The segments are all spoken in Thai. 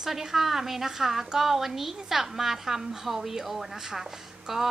สวัสดีค่ะเมย์นะคะ ก็วันนี้จะมาทำฮอลวิโอนะคะ ก็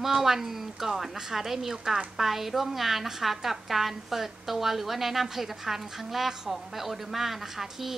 เมื่อวันก่อนนะคะ ได้มีโอกาสไปร่วมงานนะคะ กับการเปิดตัวหรือว่าแนะนำผลิตภัณฑ์ครั้งแรกของ Bioderma นะคะ ที่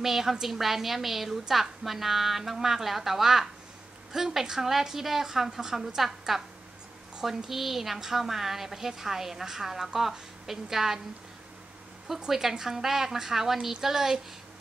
เมย์ความจริงแบรนด์เนี้ยเมย์รู้จักมานานมากๆแล้ว แต่ว่าเพิ่งเป็นครั้งแรกที่ได้ความทำความรู้จักกับคนที่นำเข้ามาในประเทศไทยนะคะ แล้วก็เป็นการพูดคุยกันครั้งแรกนะคะ วันนี้ก็เลย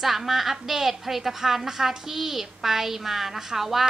จะมาอัปเดตผลิตภัณฑ์นะคะที่ไปมานะคะว่า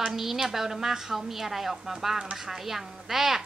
ตอนนี้เนี่ยเบลดมาเขามีอะไรออกมาบ้างนะคะ อย่างแรก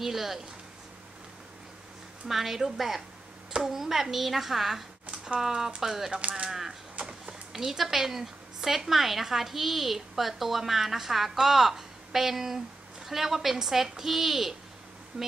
นี่เลย มาในรูปแบบถุงแบบนี้นะคะ พอเปิดออกมา อันนี้จะเป็นเซตใหม่นะคะที่เปิดตัวมานะคะ ก็เป็นเขาเรียกว่าเป็นเซตที่เม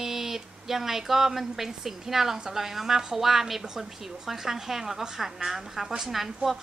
ยังไงก็มันเป็นสิ่งที่น่าลองสำหรับเมย์มากๆ เพราะว่าเมย์เป็นคนผิวค่อนข้างแห้งแล้วก็ขาดน้ำนะคะ เพราะฉะนั้นพวก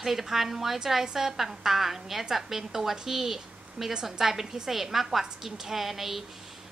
ผลิตภัณฑ์มอยเจอไรเซอร์ต่างๆเนี้ยจะเป็นตัวที่เมย์จะสนใจเป็นพิเศษมากกว่าสกินแคร์ใน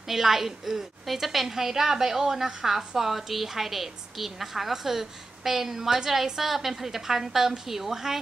ในลายอื่นๆเลยจะเป็น Hydra Bio นะคะ for Dehydrate Skin นะคะ ก็คือเป็นมอยเจอไรเซอร์เป็นผลิตภัณฑ์เติมผิวให้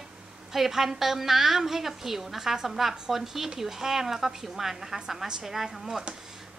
ผลิตภัณฑ์เติมน้ำให้กับผิวนะคะสำหรับคนที่ผิวแห้งแล้วก็ผิวมันนะคะ สามารถใช้ได้ทั้งหมด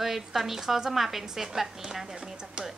โดยตอนนี้เขาจะมาเป็นเซตแบบนี้นะ เดี๋ยวเมย์จะเปิด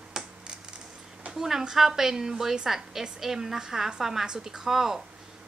ผู้นำเข้าเป็นบริษัท SM นะคะ Pharmaceutical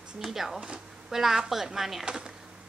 ทีนี้เดี๋ยวเวลาเปิดมาเนี่ย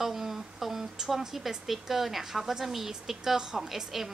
ตรงตรงช่วงที่เป็นสติกเกอร์เนี่ยเขาก็จะมีสติกเกอร์ของ SM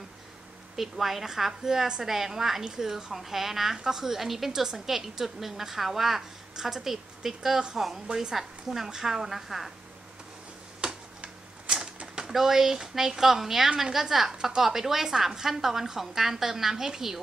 ติดไว้นะคะ เพื่อแสดงว่าอันนี้คือของแท้นะ ก็คืออันนี้เป็นจุดสังเกตอีกจุดหนึ่งนะคะว่าเขาจะติดสติกเกอร์ของบริษัทผู้นำเข้านะคะ โดยในกล่องนี้มันก็จะประกอบไปด้วย 3 ขั้นตอนของการเติมน้ำให้ผิว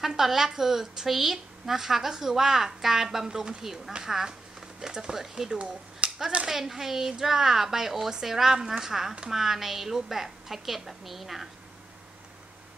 ขั้นตอนแรกคือ treat นะคะก็คือว่าการบำรุงผิวนะคะ เดี๋ยวจะเปิดให้ดู ก็จะเป็น Hydra Bio Serum นะคะ มาในรูปแบบแพ็กเกจแบบนี้นะ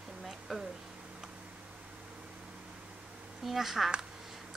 เห็นไหมเอ่ยนี่นะคะ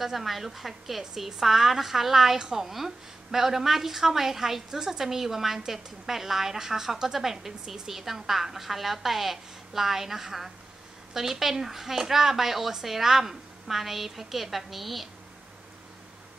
ก็จะมารูปแพ็กเกจสีฟ้านะคะ ลายของ Bioderma ที่เข้ามาในไทย รู้สึกจะมีอยู่ประมาณ 7-8 ลายนะคะ เขาก็จะแบ่งเป็นสีสีต่างๆนะคะ แล้วแต่ลายนะคะ ตัวนี้เป็น Hydra Bio Serum มาในแพ็กเกจแบบนี้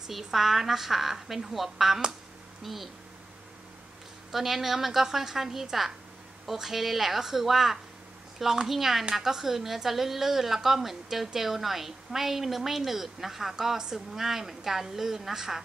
สีฟ้านะคะ เป็นหัวปั๊ม นี่ ตัวนี้เนื้อมันก็ค่อนข้างที่จะโอเคเลยแหละก็คือว่า ลองที่งานนะก็คือเนื้อจะลื่นๆ แล้วก็เหมือนเจลๆหน่อย ไม่เนื้อไม่หนืดนะคะ ก็ซึมง่ายเหมือนกันลื่นนะคะ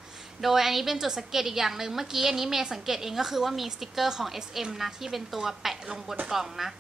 โดยอันนี้เป็นจุดสังเกตอีกอย่างหนึ่งเมื่อกี้อันนี้เมย์สังเกตเองก็คือว่ามีสติกเกอร์ของ SM นะที่เป็นตัวแปะลงบนกล่องนะ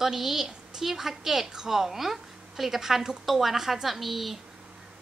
ตัวนี้ที่แพ็กเกจของผลิตภัณฑ์ทุกตัวนะคะ จะมี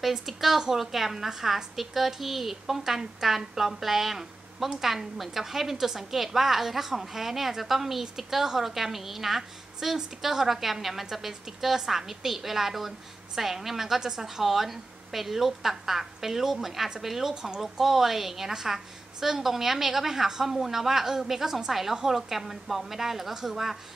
เป็นสติกเกอร์โฮโลแกรมนะคะสติกเกอร์ที่ป้องกันการปลอมแปลง ป้องกันเหมือนกับให้เป็นจุดสังเกตว่าเออถ้าของแท้เนี่ยจะต้องมีสติกเกอร์โฮโลแกรมอย่างนี้นะ ซึ่งสติกเกอร์โฮโลแกรมเนี่ยมันจะเป็นสติกเกอร์ 3 มิติ เวลาโดนแสงเนี่ยมันก็จะสะท้อนเป็นรูปต่างๆ เป็นรูปเหมือนอาจจะเป็นรูปของโลโก้อะไรอย่างเงี้ยนะคะ ซึ่งตรงเนี้ยเมย์ก็ไปหาข้อมูลนะว่าเออเมย์ก็สงสัยแล้วโฮโลแกรมมันปลอมไม่ได้หรอก็คือว่า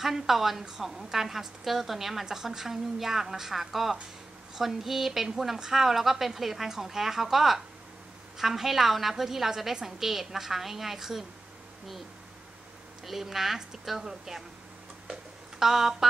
ขั้นตอนของการทำสติกเกอร์ตัวเนี้ยมันจะค่อนข้างยุ่งยากนะคะ ก็คนที่เป็นผู้นำเข้าแล้วก็เป็นผลิตภัณฑ์ของแท้เขาก็ ทำให้เรานะ เพื่อที่เราจะได้สังเกตนะคะ ง่ายๆขึ้น นี่อย่าลืมนะสติกเกอร์โฮโลแกรม ต่อไป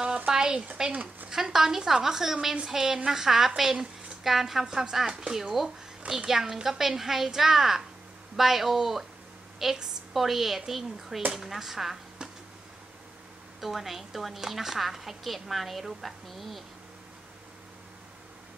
ต่อไปเป็นขั้นตอนที่ 2 ก็คือ maintain นะคะ เป็นการทำความสะอาดผิว อีกอย่างหนึ่งก็เป็น Hydra Bio Exfoliating Cream นะคะ ตัวไหนตัวนี้นะคะ แพ็กเกจมาในรูปแบบนี้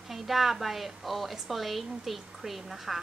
h y d a Bio Exfoliating Cream นะคะ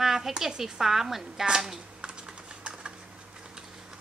มาแพ็กเกจสีฟ้าเหมือนกัน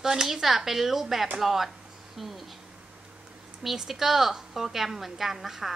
ตัวนี้จะเป็นรูปแบบหลอดนี่มีสติกเกอร์โปรแกรมเหมือนกันนะคะ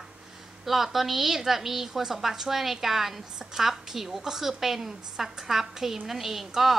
หลอดตัวนี้จะมีคุณสมบัติช่วยในการสครับผิวก็คือเป็นสครับครีมนั่นเองก็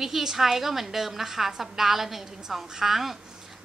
วิธีใช้ก็เหมือนเดิมนะคะ สัปดาห์ละ 1-2 ครั้ง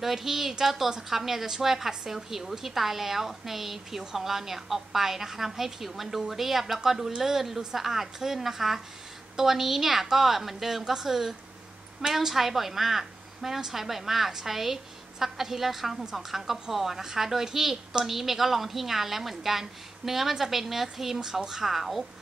โดยที่เจ้าตัวสครับเนี่ยจะช่วยผัดเซลล์ผิวที่ตายแล้วในผิวของเราเนี่ยออกไปนะคะทำให้ผิวมันดูเรียบ แล้วก็ดูลื่นดูสะอาดขึ้นนะคะ ตัวนี้เนี่ยก็เหมือนเดิมก็คือ ไม่ต้องใช้บ่อยมาก ไม่ต้องใช้บ่อยมาก ใช้สักอาทิตย์ละครั้งถึงสองครั้งก็พอนะคะ โดยที่ตัวนี้เมย์ก็ลองที่งานแล้วเหมือนกัน เนื้อมันจะเป็นเนื้อครีมขาวๆ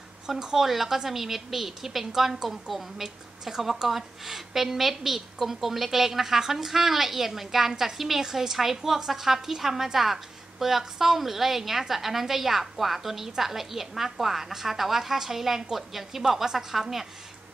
ข้นๆ แล้วก็จะมีเม็ดบีดที่เป็นก้อนกลมๆเม็ดใช้คำว่าก้อน เป็นเม็ดบีดกลมๆ เล็ก ๆ นะคะ ค่อนข้างละเอียดเหมือนกัน จากที่เมย์เคยใช้พวกสครับที่ทำมาจากเปลือกส้มหรืออะไรอย่างเงี้ยจะอันนั้นจะหยาบกว่าตัวนี้จะละเอียดมากกว่านะคะ แต่ว่าถ้าใช้แรงกดอย่างที่บอกว่าสครับเนี่ย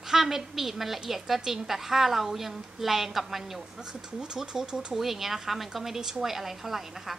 ถ้าเม็ดบีดมันละเอียดก็จริง แต่ถ้าเรายังแรงกับมันอยู่ก็คือทูทูทูทูทูอย่างเงี้ยนะคะ มันก็ไม่ได้ช่วยอะไรเท่าไหร่นะคะ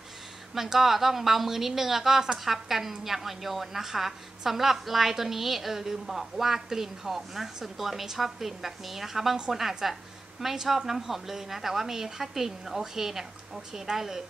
มันก็ต้องเบามือนิดนึงแล้วก็สครับกันอย่างอ่อนโยนนะคะสำหรับลายตัวนี้เออลืมบอกว่ากลิ่นหอมนะ ส่วนตัวเมย์ชอบกลิ่นแบบนี้นะคะ บางคนอาจจะไม่ชอบน้ำหอมเลยนะ แต่ว่าเมย์ถ้ากลิ่นโอเคเนี่ยโอเคได้เลย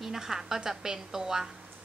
นี่นะคะก็จะเป็นตัว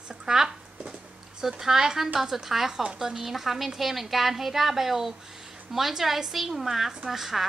สครับสุดท้ายขั้นตอนสุดท้ายของตัวนี้นะคะเมนเทนเหมือนกัน Hydra Bio Moisturizing Mask นะคะ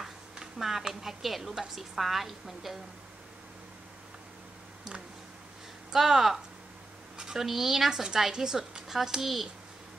มาเป็นแพ็กเกจรูปแบบสีฟ้าอีกเหมือนเดิม ก็ตัวนี้น่าสนใจที่สุดเท่าที่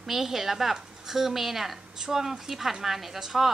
เมย์เห็นแล้วแบบคือเมย์เนี่ยช่วงที่ผ่านมาเนี่ยจะชอบ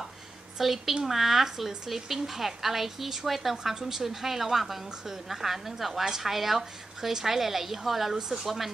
sleeping mask หรือ sleeping pack อะไรที่ช่วยเติมความชุ่มชื้นให้ระหว่างตอนกลางคืนนะคะ เนื่องจากว่าใช้แล้วเคยใช้หลาย ๆ ยี่ห้อแล้วรู้สึกว่ามัน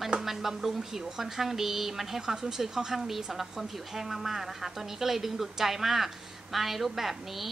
มันมันบำรุงผิวค่อนข้างดี มันให้ความชุ่มชื้นค่อนข้างดีสำหรับคนผิวแห้งมาก ๆ นะคะ ตัวนี้ก็เลยดึงดูดใจมากมาในรูปแบบนี้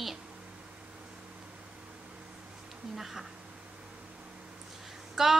นี่นะคะ ก็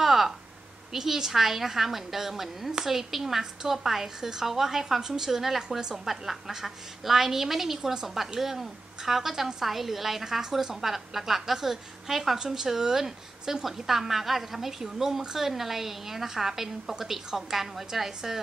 วิธีใช้นะคะเหมือนเดิมเหมือน sleeping mask ทั่วไป คือเขาก็ให้ความชุ่มชื้นนั่นแหละคุณสมบัติหลักนะคะ ลายนี้ไม่ได้มีคุณสมบัติเรื่องขาวก็จังไซหรืออะไรนะคะ คุณสมบัติหลักๆ ก็คือให้ความชุ่มชื้น ซึ่งผลที่ตามมาก็อาจจะทำให้ผิวนุ่มขึ้นอะไรอย่างเงี้ยนะคะ เป็นปกติของการ moisturizer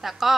แต่ก็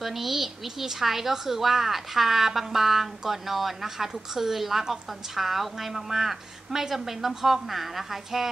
ตัวนี้วิธีใช้ก็คือว่าทาบางๆก่อนนอนนะคะ ทุกคืนล้างออกตอนเช้าง่ายมากๆ ไม่จำเป็นต้องพอกหนานะคะ แค่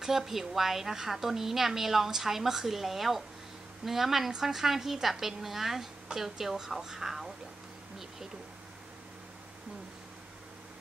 เคลือบผิวไว้นะคะ ตัวนี้เนี่ยเมลองใช้เมื่อคืนแล้ว เนื้อมันค่อนข้างที่จะเป็นเนื้อเจลเจลๆขาวๆ เดี๋ยวบีบให้ดูนี่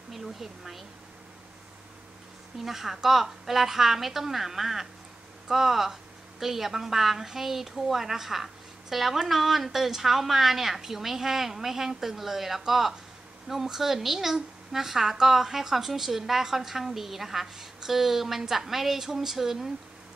ไม่รู้เห็นไหม นี่นะคะ ก็เวลาทาไม่ต้องหนามาก ก็เกลี่ยบางๆให้ทั่วนะคะ เสร็จแล้วก็นอนตื่นเช้ามาเนี่ย ผิวไม่แห้งไม่แห้งตึงเลย แล้วก็นุ่มขึ้นนิดนึง นะคะ ก็ให้ความชุ่มชื้นได้ค่อนข้างดีนะคะ คือมันจะไม่ได้ชุ่มชื้น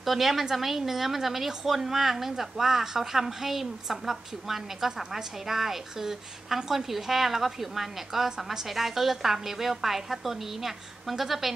ตัวเนี้ยมันจะไม่เนื้อมันจะไม่ได้ข้นมาก เนื่องจากว่าเขาทำให้สำหรับผิวมันเนี่ยก็สามารถใช้ได้ คือทั้งคนผิวแห้งแล้วก็ผิวมันเนี่ยก็สามารถใช้ได้ก็เลือกตามเลเวลไป ถ้าตัวนี้เนี่ยมันก็จะเป็น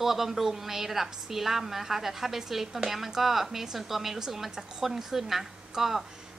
ตัวบำรุงในระดับซีรั่มนะคะ แต่ถ้าเป็นสลิปตัวเนี้ยมันก็เมย์ส่วนตัวเมย์รู้สึกว่ามันจะข้นขึ้นนะ ก็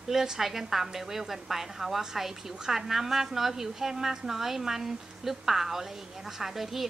เลือกใช้กันตามเลเวลกันไปนะคะ ว่าใครผิวขาดน้ำมากน้อย ผิวแห้งมากน้อยมันหรือเปล่าอะไรอย่างเงี้ยนะคะ โดยที่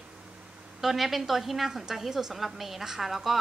ตัวนี้เป็นตัวที่น่าสนใจที่สุดสำหรับเมย์นะคะ แล้วก็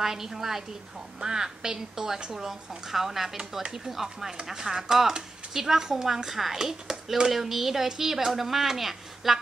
ลายนี้ทั้งลายกลิ่นหอมมาก เป็นตัวชูโรงของเขานะ เป็นตัวที่เพิ่งออกใหม่นะคะ ก็คิดว่าคงวางขายเร็วๆนี้ โดยที่ไบโอ d มาเนี่ย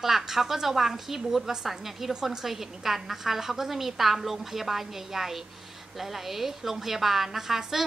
หลักๆ เขาก็จะวางที่บูธวัสันอย่างที่ทุกคนเคยเห็นกันนะคะ แล้วเขาก็จะมีตามโรงพยาบาลใหญ่ ๆ หลายๆ โรงพยาบาลนะคะ ซึ่ง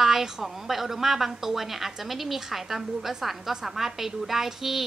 ลายของไบโอ d มาบางตัวเนี่ย อาจจะไม่ได้มีขายตามบูธวัสันก็สามารถไปดูได้ที่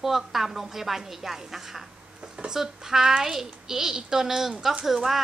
พวกตามโรงพยาบาลใหญ่ ๆ นะคะ สุดท้ายอีกอีกตัวหนึ่งก็คือว่า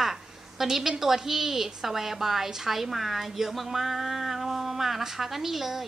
ตัวนี้เป็นตัวที่สวบายใช้มาเยอะมากๆมากๆนะคะ ก็นี่เลย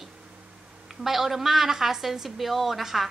Bioderma นะคะ Sensibio นะคะ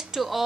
H2O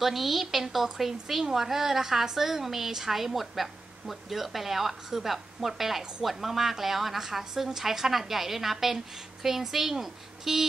ตัวนี้เป็นตัว cleansing water นะคะ ซึ่งเมย์ใช้หมดแบบ หมดเยอะไปแล้วอะคือแบบหมดไปหลายขวดมากๆแล้วนะคะ ซึ่งใช้ขนาดใหญ่ด้วยนะ เป็น cleansing ที่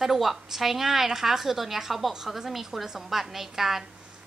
สะดวกใช้ง่ายนะคะ คือตัวเนี้ยเขาบอกเขาก็จะมีคุณสมบัติในการ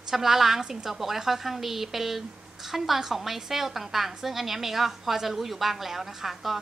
ชำระล้างสิ่งสกปรกได้ค่อนข้างดี เป็น ขั้นตอนของไมเซลต่างๆ ซึ่งอันนี้เมย์ก็พอจะรู้อยู่บ้างแล้วนะคะ ก็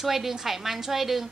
ช่วยดึงไขมันช่วยดึง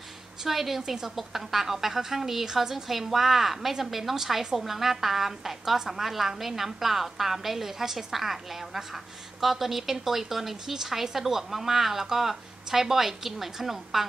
ช่วยดึงสิ่งสกปรกต่างๆ ออกไปค่อนข้างดี เขาจึงเคลมว่าไม่จำเป็นต้องใช้โฟมล้างหน้าตาม แต่ก็สามารถล้างด้วยน้ำเปล่าตามได้เลยถ้าเช็ดสะอาดแล้วนะคะ ก็ตัวนี้เป็นตัวอีกตัวหนึ่งที่ใช้สะดวกมากๆ แล้วก็ใช้บ่อยกินเหมือนขนมปัง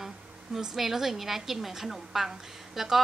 เมย์รู้สึกอย่างนี้นะกินเหมือนขนมปัง แล้วก็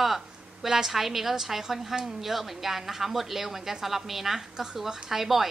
เวลาใช้เมย์ก็จะใช้ค่อนข้างเยอะเหมือนกันนะคะ หมดเร็วเหมือนกันสำหรับเมย์นะก็คือว่าใช้บ่อย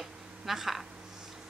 นะคะ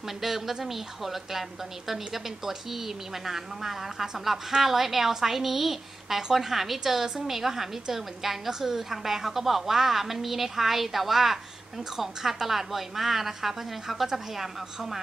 เหมือนเดิมก็จะมีโฮโลแกรมตัวนี้ ตัวนี้ก็เป็นตัวที่มีมานานมากๆแล้วนะคะสำหรับ 500 ml ไซส์นี้ หลายคนหาไม่เจอ ซึ่งเมย์ก็หาไม่เจอเหมือนกันก็คือทางแบรนด์เขาก็บอกว่ามันมีในไทย แต่ว่ามันของขาดตลาดบ่อยมากนะคะ เพราะฉะนั้นเขาก็จะพยายามเอาเข้ามา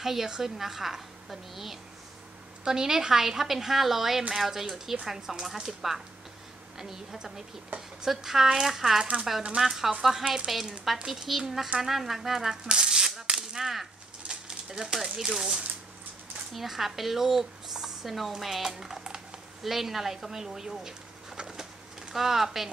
ให้เยอะขึ้นนะคะ ตัวนี้ ตัวนี้ในไทยถ้าเป็น 500 ml จะอยู่ที่ 1,250 บาท อันนี้ถ้าจะไม่ผิด สุดท้ายนะคะทางไบโอนามาเขาก็ให้เป็นปฏิทินนะคะน่ารักน่ารักมาสำหรับปีหน้า ดี๋ยวจะเปิดให้ดู นี่นะคะ เป็นรูป snowman เล่นอะไรก็ไม่รู้อยู่ ก็เป็น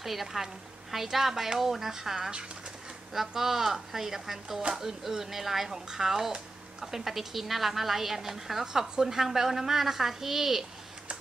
ผลิตภัณฑ์ Hydra Bio นะคะ แล้วก็ผลิตภัณฑ์ตัวอื่นๆในไลน์ของเขาก็เป็นปฏิทินน่ารักน่ารักอีกอันหนึงนะคะ ก็ขอบคุณทางไบโอนาม่านะคะที่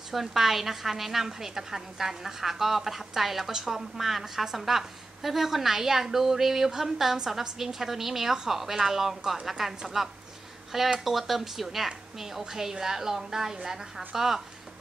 ชวนไปนะคะ แนะนำผลิตภัณฑ์กันนะคะ ก็ประทับใจแล้วก็ชอบมากๆนะคะสำหรับเพื่อนๆ คนไหนอยากดูรีวิวเพิ่มเติมสำหรับสกินแคร์ตัวนี้เมย์ก็ขอเวลาลองก่อนละกันสำหรับ เขาเรียกว่าตัวเติมผิวเนี่ยมีโอเคอยู่แล้วลองได้อยู่แล้วนะคะ ก็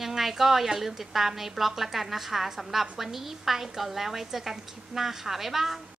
ยังไงก็อย่าลืมติดตามในบล็อกละกันนะคะสำหรับวันนี้ไปก่อนแล้วไว้เจอกันคลิปหน้าค่ะ บ๊ายบาย